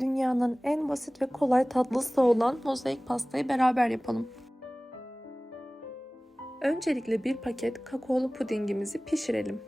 Dünyanın en basit ve kolay tatlısı olan mozaik pastayı beraber yapalım. Öncelikle bir paket kakaolu pudingimizi pişirelim.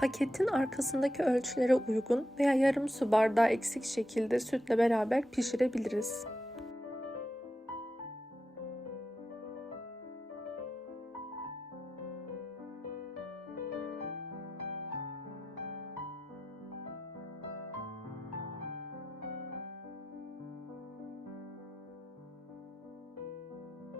Paketin arkasındaki ölçülere uygun veya yarım su bardağı eksik şekilde sütle beraber pişirebiliriz.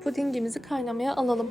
Pudingimizi kaynamaya alalım.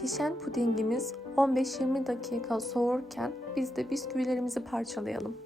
Pişen pudingimiz 15-20 dakika soğurken biz de bisküvilerimizi parçalayalım.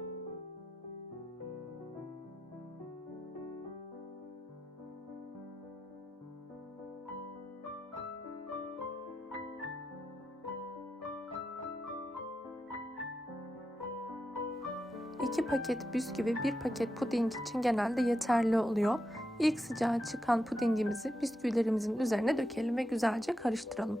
İki paket bisküvi, bir paket puding için genelde yeterli oluyor. İlk sıcağı çıkan pudingimizi bisküvilerimizin üzerine dökelim ve güzelce karıştıralım.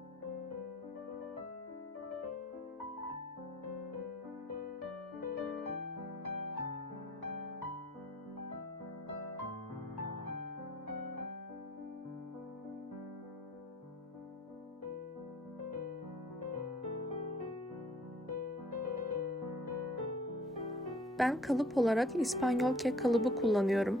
Ben kalıp olarak İspanyol kek kalıbı kullanıyorum.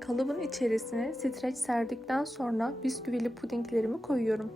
Kalıbın içerisine streç serdikten sonra bisküvili pudinglerimi koyuyorum.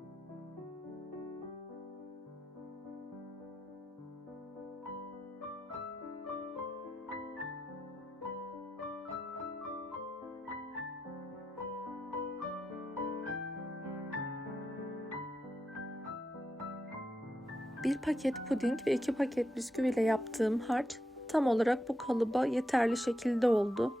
Bir paket puding ve iki paket bisküvi ile yaptığım harç tam olarak bu kalıba yeterli şekilde oldu.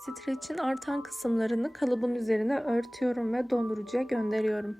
Streçin artan kısımlarını kalıbın üzerine örtüyorum ve dondurucuya gönderiyorum.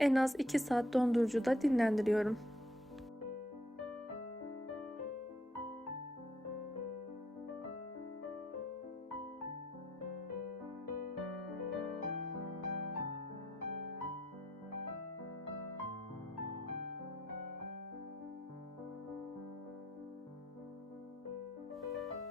En az 2 saat dondurucuda dinlendiriyorum.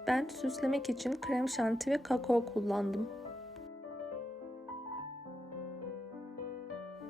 Ben süslemek için krem şanti ve kakao kullandım.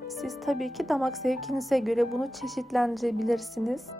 Siz tabii ki damak zevkinize göre bunu çeşitlendirebilirsiniz.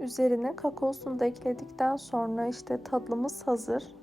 Üzerine kakaosunu da ekledikten sonra işte tatlımız hazır.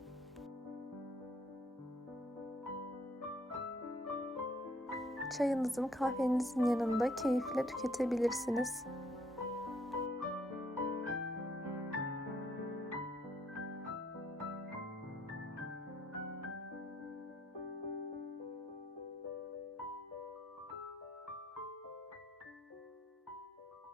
Çayınızın, kahvenizin yanında keyifle tüketebilirsiniz.